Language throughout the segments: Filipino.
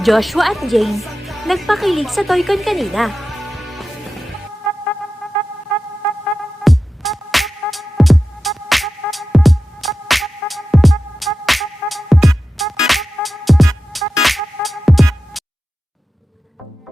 Joshua at Jane nagpakilig sa Toycon kanina.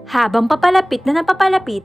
Habang papalapit na napapalapit,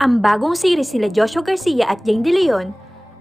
ang bagong series nila Joshua Garcia at Jane De Leon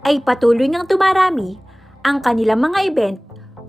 ay patuloy ngang tumarami ang kanilang mga event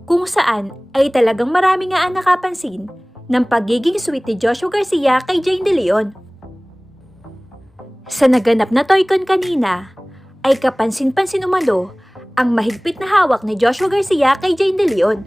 kung saan ay talagang marami nga ang nakapansin ng pagiging sweet ni Joshua Garcia kay Jane De Leon. Sa naganap na Toycon kanina, ay kapansin-pansin umano ang mahigpit na hawak ni Joshua Garcia kay Jane De Leon.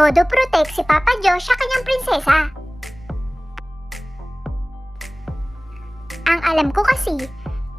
Todo protect si Papa Josh sa kanyang prinsesa. Ang alam ko kasi,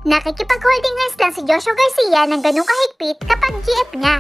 nakikipag-holding hands lang si Joshua Garcia ng ganong kahigpit kapag GF niya.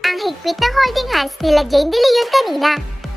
Ang higpit ng holding hands nila Jane De Leon kanina,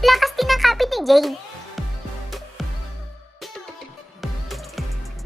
lakas din ang kapit ni Jane.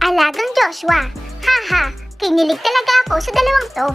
Alagang Joshua, haha, kinilig talaga ako sa dalawang to.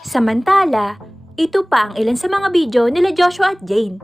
Samantala, ito pa ang ilan sa mga video nila Joshua at Jane.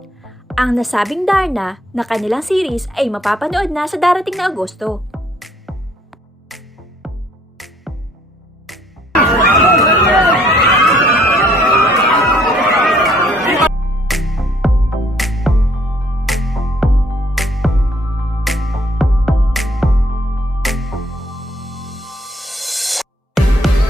Ang nasabing Darna na kanilang series ay mapapanood na sa darating na Agosto.